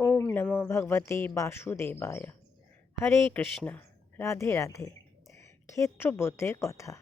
ওম নমো ভগবতে বাসুদেবায়। হরে কৃষ্ণা, রাধে রাধে। ক্ষেত্রব্রতের কথা।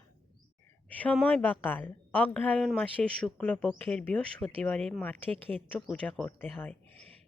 সময় বা কাল, অগ্রহায়ণ মাসের শুক্লপক্ষের বৃহস্পতিবারে মাঠে ক্ষেত্র পূজা করতে হয়।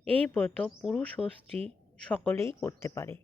এই ব্রত পুরুষ ও স্ত্রী সকলেই করতে পারে।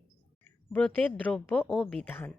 ব্রতের দ্রব্য ও বিধান।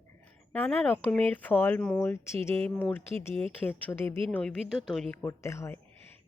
নানা রকমের ফল, মূল, চিড়ে, মুরগি দিয়ে ক্ষেত্রদেবীর নৈবেদ্য তৈরি করতে হয়।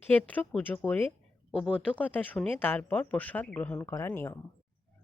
ক্ষেত্র পুজো করে ও ব্রতকথা শুনে তারপর প্রসাদ গ্রহণ করা নিয়ম।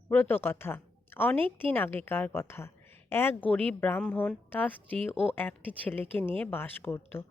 ব্রতকথা, অনেক দিন আগেকার কথা। এক গরিব ব্রাহ্মণ তার স্ত্রী ও একটি ছেলেকে নিয়ে বাস করত।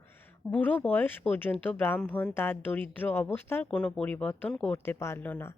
বুড়ো বয়স পর্যন্ত ব্রাহ্মণ তার দরিদ্র অবস্থার কোনো পরিবর্তন করতে পারল না।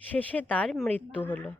শেষে তার মৃত্যু হলো।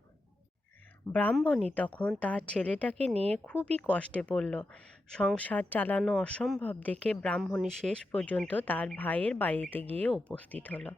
ব্রাহ্মণী তখন তার ছেলেটাকে নিয়ে খুবই কষ্টে পড়ল। সংসার চালানো অসম্ভব দেখে ব্রাহ্মণী শেষ পর্যন্ত তার ভাইয়ের বাড়িতে গিয়ে উপস্থিত হলো।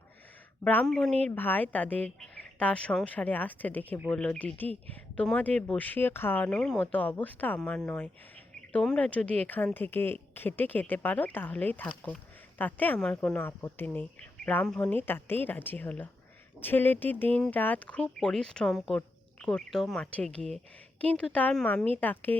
ব্রাহ্মণীর ভাই তাদের, তার সংসারে আসতে দেখে বলল, দিদি, তোমাদের বসিয়ে খাওয়ানোর মতো অবস্থা আমার নয়। তোমরা যদি এখান থেকে খেতে খেতে পারো, তাহলেই থাকো। তাতে আমার কোনো আপত্তি নেই। ব্রাহ্মণী তাতেই রাজি হলো। ছেলেটি দিন রাত খুব পরিশ্রম করতো মাঠে গিয়ে। কিন্তু তার মামি তাকে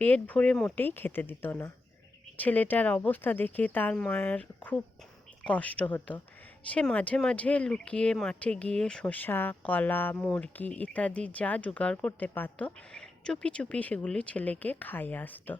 পেট ভরে মোটেই খেতে দিত না। ছেলেটার অবস্থা দেখে তার মায়ের খুব কষ্ট হতো। সে মাঝে মাঝে লুকিয়ে মাঠে গিয়ে শসা, কলা, মুরগি ইত্যাদি যা জোগাড় করতে পারত, চুপি চুপি সেগুলি ছেলেকে খাইয়ে আসতো।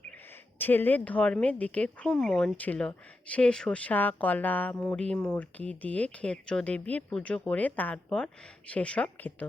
ছেলের ধর্মের দিকে খুব মন ছিল। সে শসা, কলা, মুড়ি, মুরগি দিয়ে ক্ষেত্রদেবীর পুজো করে তারপর সেসব খেত।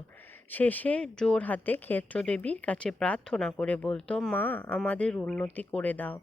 শেষে জোর হাতে ক্ষেত্রদেবীর কাছে প্রার্থনা করে বলতো, মা, আমাদের উন্নতি করে দাও।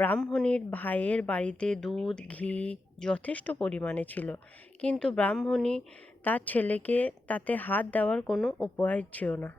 ব্রাহ্মণীর ভাইয়ের বাড়িতে দুধ, ঘি যথেষ্ট পরিমাণে ছিল। কিন্তু ব্রাহ্মণী তার ছেলেকে তাতে হাত দেওয়ার কোনো উপায় ছিল না।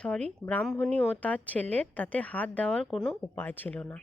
সরি, ব্রাহ্মণী ও তার ছেলের তাতে হাত দেওয়ার কোনো উপায় ছিল না।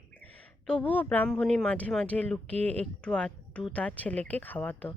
তবুও ব্রাহ্মণী মাঝে মাঝে লুকিয়ে একটু আধটু তার ছেলেকে খাওয়াতো।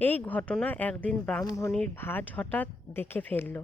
এই ঘটনা একদিন ব্রাহ্মণীর ভাজ হঠাৎ দেখে ফেলল।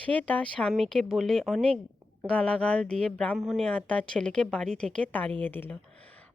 সে তার স্বামীকে বলে অনেক গালাগাল দিয়ে ব্রাহ্মণী আর তার ছেলেকে বাড়ি থেকে তাড়িয়ে দিল।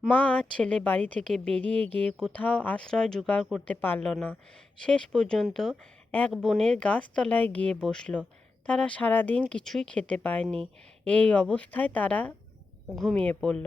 মা আর ছেলে বাড়ি থেকে বেরিয়ে গিয়ে কোথাও আশ্রয় জোগাড় করতে পারল না। শেষ পর্যন্ত এক বনের গাছতলায় গিয়ে বসল। তারা সারাদিন কিছুই খেতে পায়নি। এই অবস্থায় তারা ঘুমিয়ে পড়ল।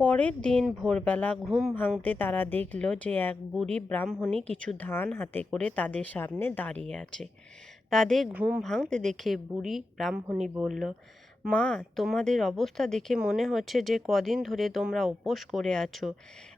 পরের দিন ভোরবেলা ঘুম ভাঙতে তারা দেখল যে এক বুড়ি ব্রাহ্মণী কিছু ধান হাতে করে তাদের সামনে দাঁড়িয়ে আছে। তাদের ঘুম ভাঙতে দেখে বুড়ি ব্রাহ্মণী বলল, মা, তোমাদের অবস্থা দেখে মনে হচ্ছে যে কদিন ধরে তোমরা উপোস করে আছো।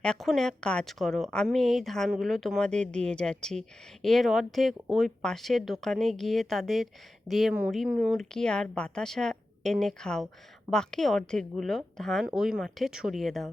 এখন এক কাজ করো, আমি এই ধানগুলো তোমাদের দিয়ে যাচ্ছি। এর অর্ধেক ওই পাশের দোকানে গিয়ে তাদের দিয়ে মুড়ি, মুরগি আর বাতাসা এনে খাও। বাকি অর্ধেকগুলো ধান ওই মাঠে ছড়িয়ে দাও।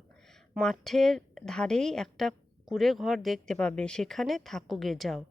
মাঠের ধারেই একটা কুড়ে ঘর দেখতে পাবে, সেখানে থাকুগে, যাও।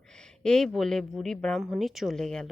এই বলে বুড়ি ব্রাহ্মণী চলে গেল।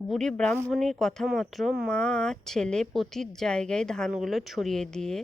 বুড়ি ব্রাহ্মণীর কথা মাত্র মা আর ছেলে প্রতি জায়গায় ধানগুলো ছড়িয়ে দিয়ে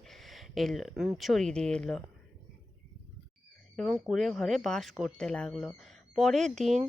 এলো ছড়িয়ে দিয়ে এলো এবং কুড়ে ঘরে বাস করতে লাগল। পরের দিন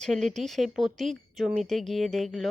ছেলেটি সেই প্রতি জমিতে গিয়ে দেখল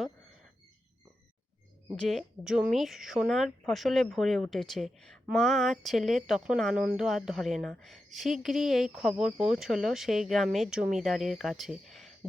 যে জমি সোনার ফসলে ভরে উঠেছে। মা আর ছেলে তখন আনন্দ আর ধরে না। শীঘ্রই এই খবর পৌঁছলো সেই গ্রামের জমিদারের কাছে।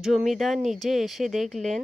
জমিদার নিজে এসে দেখলেন,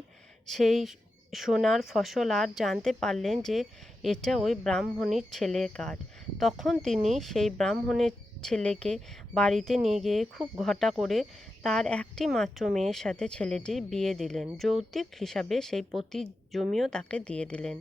সেই সোনার ফসল আর জানতে পারলেন যে এটা ওই ব্রাহ্মণীর ছেলের কাজ তখন তিনি সেই ব্রাহ্মণের ছেলেকে বাড়িতে নিয়ে গিয়ে খুব ঘটা করে তার একটি মাত্র মেয়ের সাথে ছেলেটির বিয়ে দিলেন। যৌতুক হিসাবে সেই প্রতি জমিও তাকে দিয়ে দিলেন।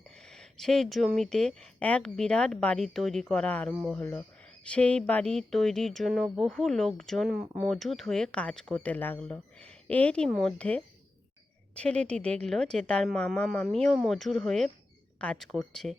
সেই জমিতে এক বিরাট বাড়ি তৈরি করা আরম্ভ হলো। সেই বাড়ি তৈরির জন্য বহু লোকজন মজুদ হয়ে কাজ করতে লাগল। এরই মধ্যে ছেলেটি দেখল যে তার মামা মামিও মজুর হয়ে কাজ করছে।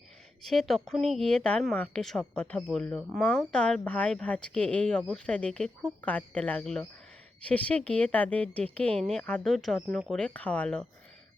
সে তখনই গিয়ে তার মাকে সব কথা বলল। মাও তার ভাই ভাজকে এই অবস্থায় দেখে খুব কাঁদতে লাগল। শেষে গিয়ে তাদের ডেকে এনে আদর যত্ন করে খাওয়ালো।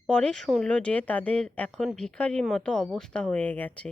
পরে শুনল যে তাদের এখন ভিখারির মতো অবস্থা হয়ে গেছে।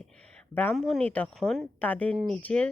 ব্রাহ্মণী তখন তাদের নিজের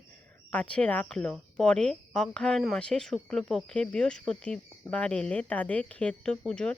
কাছে রাখল। পরে অগ্রহায়ণ মাসে শুক্লপক্ষে বৃহস্পতিবার এলে তাদের ক্ষেত্র পুজোর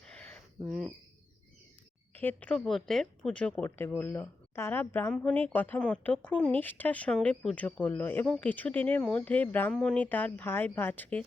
ক্ষেত্রব্রতের পুজো করতে বলল। তারা ব্রাহ্মণীর কথা মতো খুব নিষ্ঠার সঙ্গে পুজো করল এবং কিছুদিনের মধ্যে ব্রাহ্মণী তার ভাই ভাজকে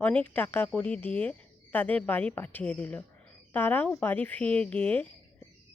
অনেক টাকা কড়ি দিয়ে তাদের বাড়ি পাঠিয়ে দিল। তারাও বাড়ি ফিরে গিয়ে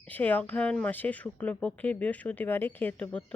সেই অগ্রহায়ণ মাসে শুক্লপক্ষের বৃহস্পতিবারে ক্ষেত্রব্রত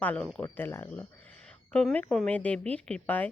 পালন করতে লাগল। ক্রমে ক্রমে দেবীর কৃপায়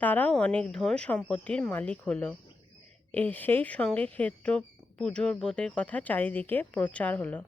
তারাও অনেক ধন সম্পত্তির মালিক হলো। সেই সঙ্গে ক্ষেত্র পুজোর ব্রতের কথা চারিদিকে প্রচার হলো।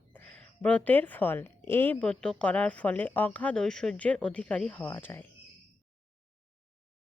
ব্রতের ফল। এই ব্রত করার ফলে অগাধ ঐশ্বর্যের অধিকারী হওয়া যায়।